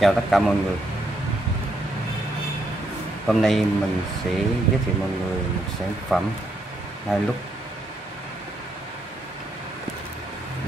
Chào tất cả mọi người. Hôm nay mình sẽ giới thiệu mọi người một sản phẩm hai lúc.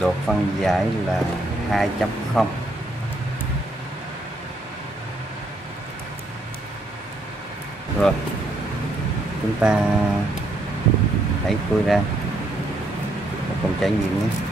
Độ phân giải là 2.0 rồi, chúng ta hãy khui ra. Cùng trải nghiệm nhé.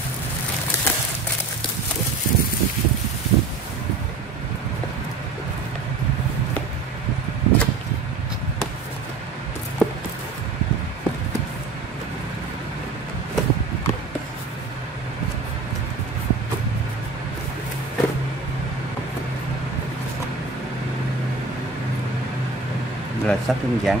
Là sách hướng dẫn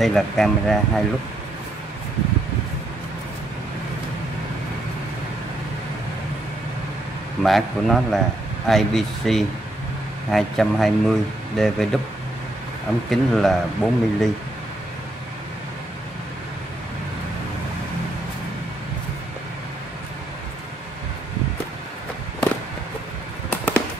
đây là camera hai lúc. Mã của nó là IBC 220 dv ống kính là 4 mm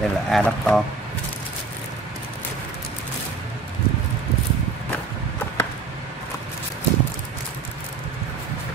đây là adapter.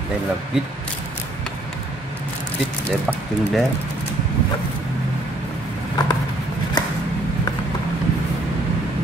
Đây là vít vít để bắt chân đế.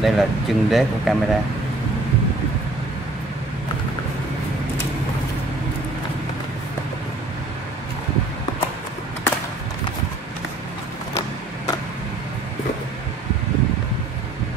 Đây là chân đế của camera.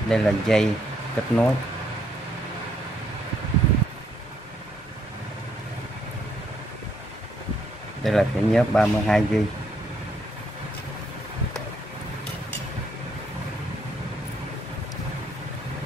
Đây là dây kết nối. Đây là thẻ nhớ 32G.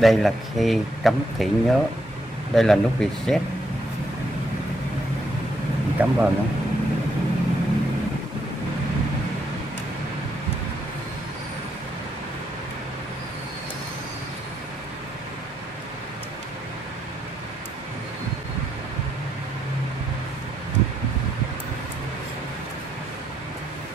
đây là khi cắm thẻ nhớ đây là nút reset. Cắm vào nữa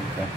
ok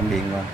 mình điện vào.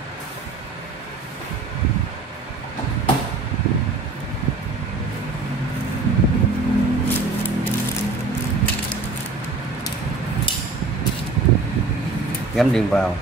Gắm điện vào.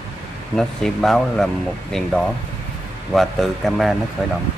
Nó sẽ báo là một đèn đỏ và từ camera nó khởi động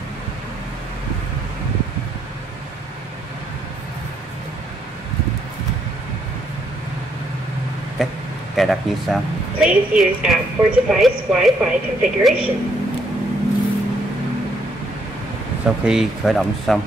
cách cài đặt như sau. Please use app for device Wi-Fi configuration. sau khi khởi động xong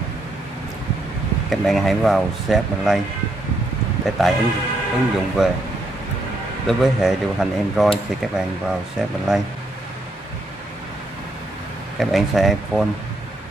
các bạn hãy vào CH Play để tải ứng, ứng dụng về. Đối với hệ điều hành Android thì các bạn vào CH Play. Các bạn xài iPhone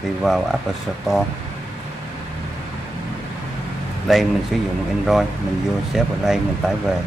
thì vào Apple Store. Đây mình sử dụng Android mình vô CH Play mình tải về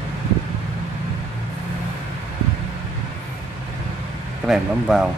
các bạn bấm vào.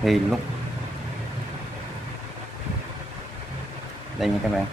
Thì lúc đây nha các bạn.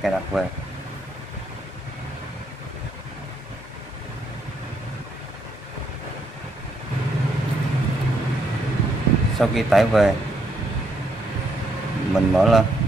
Cài đặt về. Sau khi tải về, mình mở lên.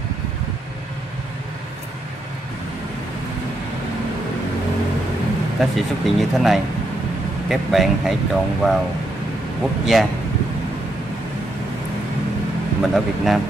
Nó sẽ xuất hiện như thế này, các bạn hãy chọn vào quốc gia mình ở Việt Nam.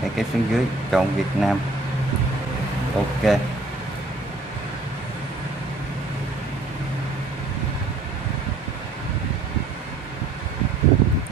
Hãy kéo xuống dưới, chọn Việt Nam. Ok.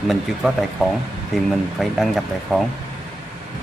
Mình chưa có tài khoản thì mình phải đăng nhập tài khoản.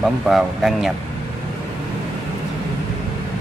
Bấm vào đăng nhập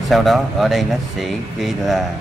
sau đó, ở đây nó sẽ ghi là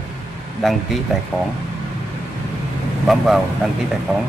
đăng ký tài khoản. Bấm vào đăng ký tài khoản.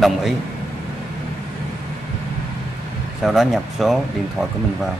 Đồng ý. Sau đó nhập số điện thoại của mình vào.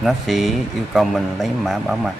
Nó sẽ yêu cầu mình lấy mã bảo mật.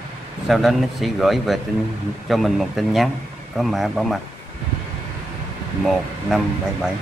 Sau đó nó sẽ gửi về tin, cho mình một tin nhắn có mã bảo mật. 1577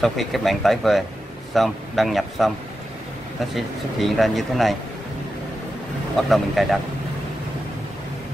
sau khi các bạn tải về, xong, đăng nhập xong, nó sẽ xuất hiện ra như thế này. Bắt đầu mình cài đặt.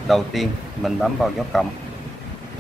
Đầu tiên, mình bấm vào dấu cộng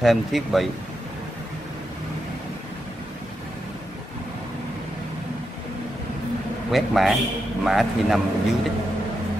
thêm thiết bị. Quét mã mã thì nằm dưới đích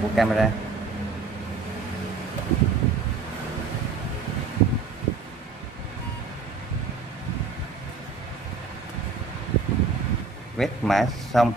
của camera. Quét mã xong,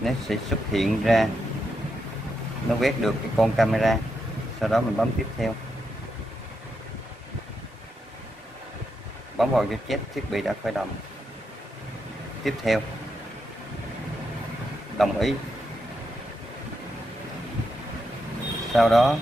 nó sẽ xuất hiện ra. Nó quét được cái con camera, sau đó mình bấm tiếp theo. Bấm vào cho chết, thiết bị đã khởi động. Tiếp theo. Đồng ý. Sau đó,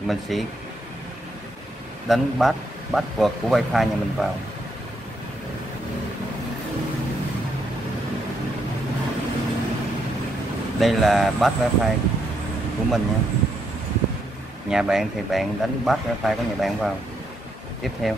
mình sẽ đánh bắt bắt vượt của wifi nhà mình vào. Đây là bắt wifi của mình nha. Nhà bạn thì bạn đánh bắt wifi của nhà bạn vào. Tiếp theo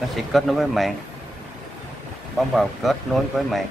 nó sẽ kết nối với mạng. Bấm vào kết nối với mạng.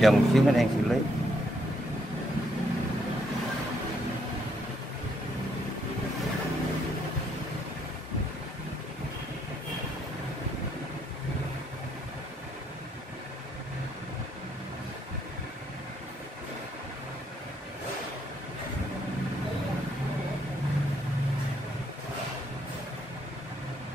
Chờ một xíu, nó đang xử lý.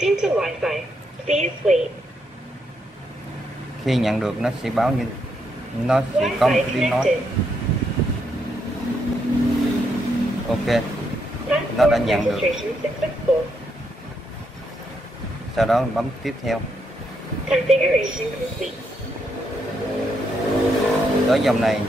Connecting to Wi-Fi. Please wait. khi nhận được nó sẽ báo như nó sẽ có một tiếng nói ok Nó đã nhận được. sau đó mình bấm tiếp theo Configuration complete. tới dòng này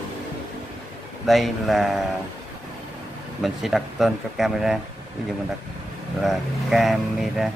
đây là mình sẽ đặt tên cho camera ví dụ mình đặt là camera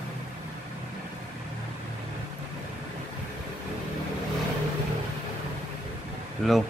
luôn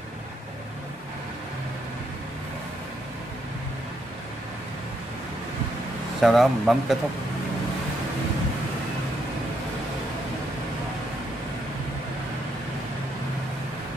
sau đó mình bấm kết thúc.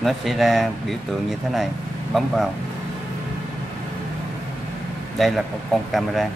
Nó sẽ ra biểu tượng như thế này. Bấm vào. Đây là con, con camera.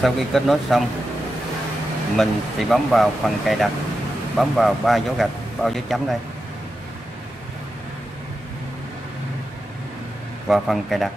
Sau khi kết nối xong mình thì bấm vào phần cài đặt, bấm vào ba dấu gạch, ba dấu chấm đây. Và phần cài đặt,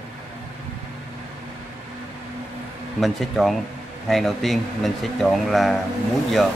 mình sẽ chọn hàng đầu tiên, mình sẽ chọn là múi giờ.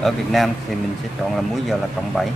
Ở Việt Nam thì mình sẽ chọn là múi giờ là cộng 7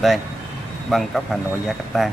đây Bangkok Hà Nội, Jakarta.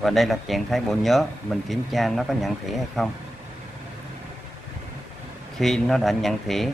Và đây là trạng thái bộ nhớ, mình kiểm tra nó có nhận thẻ hay không. Khi nó đã nhận thẻ,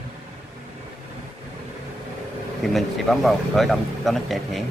thì mình sẽ bấm vào khởi động cho nó chạy thẻ.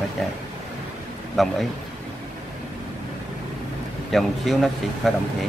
Và chạy. Đồng ý. Chờ một xíu nó sẽ khởi động thẻ.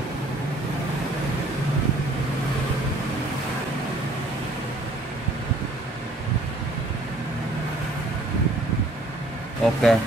Ok.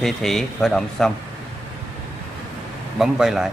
Khi thủy khởi động xong. Bấm quay lại.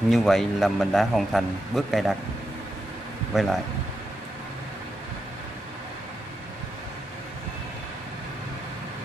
Như vậy là mình đã hoàn thành bước cài đặt. Quay lại.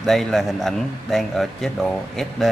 Đây là hình ảnh đang ở chế độ SD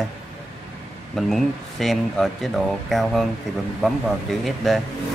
mình muốn xem ở chế độ cao hơn thì mình bấm vào chữ SD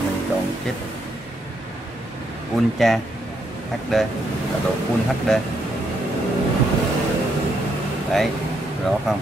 mình chọn chế độ Ultra HD là độ Full HD đấy, rõ không?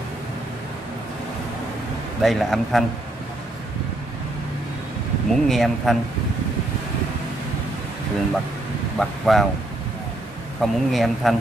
Đây là âm thanh. Muốn nghe âm thanh, thì mình bật bật vào. Không muốn nghe âm thanh,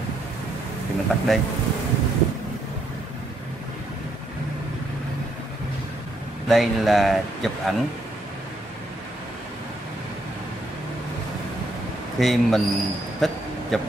thì mình tắt đi đây là chụp ảnh. Khi mình thích chụp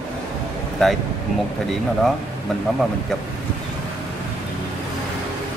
tại một thời điểm nào đó, mình bấm vào mình chụp.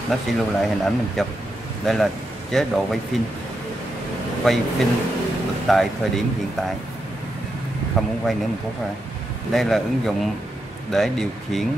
Nó sẽ lưu lại hình ảnh mình chụp. Đây là chế độ quay phim. Quay phim tại thời điểm hiện tại. Không muốn quay nữa, mình thoát ra đây là ứng dụng để điều khiển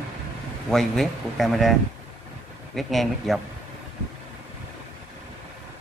quay quét của camera. Quét ngang quét dọc.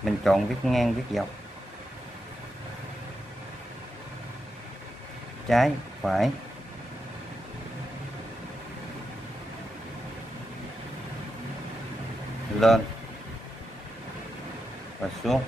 Mình chọn quét ngang quét dọc. Trái, phải. Lên. Và xuống.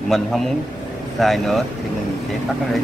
Mình không muốn xài nữa thì mình sẽ tắt nó đi.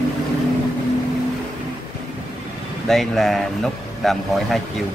Đây là nút đàm thoại hai chiều.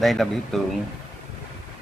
Đây là biểu tượng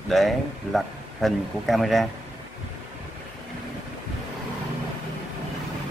để lật hình của camera.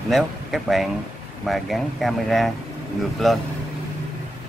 Nếu các bạn mà gắn camera ngược lên,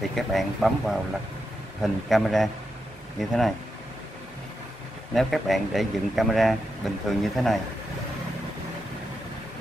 thì các bạn bấm vào là hình camera như thế này. Nếu các bạn để dựng camera bình thường như thế này,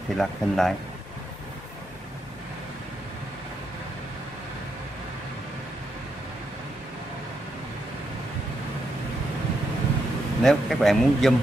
thì lật hình lại. Nếu các bạn muốn zoom,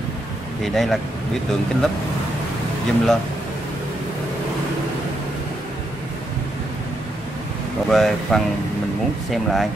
thì đây là biểu tượng kính lúp, zoom lên. Rồi về phần mình muốn xem lại.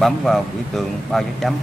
Bấm vào biểu tượng bao dấu chấm.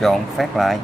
Chọn phát lại.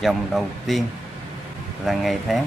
Dòng đầu tiên là ngày tháng.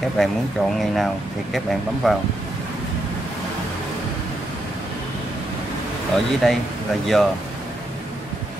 Các bạn muốn chọn ngày nào thì các bạn bấm vào. Ở dưới đây là giờ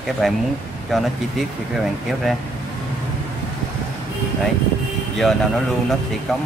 các bạn muốn cho nó chi tiết thì các bạn kéo ra. Đấy, giờ nào nó luôn nó sẽ có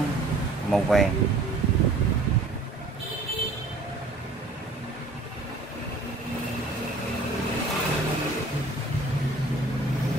màu vàng.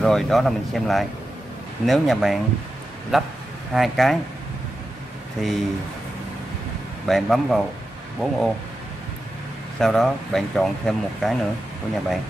Rồi, đó là mình xem lại. Nếu nhà bạn lắp hai cái thì bạn bấm vào 4 ô. Sau đó bạn chọn thêm một cái nữa của nhà bạn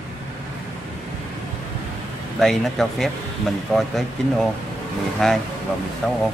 đây nó cho phép mình coi tới 9 ô 12 và 16 ô.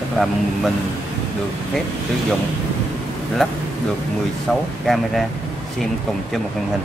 Tức là mình được phép sử dụng, lắp được 16 camera xem cùng trên một màn hình.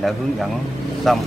Đã hướng dẫn xong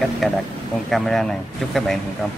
cách cài đặt con camera này. Chúc các bạn thành công.